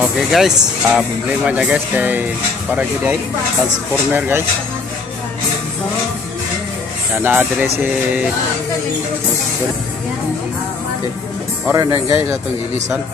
Oke guys, uh, problemanya guys kay para ay transformer guys. Na na-address si Okay. Ora na guys atong ilisan.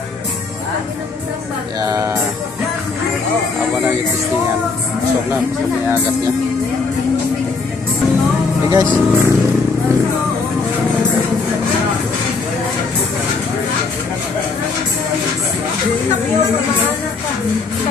Ya apa na yung testingan. Na yung agas niya. Okay guys, Abiyos, mga anak ka.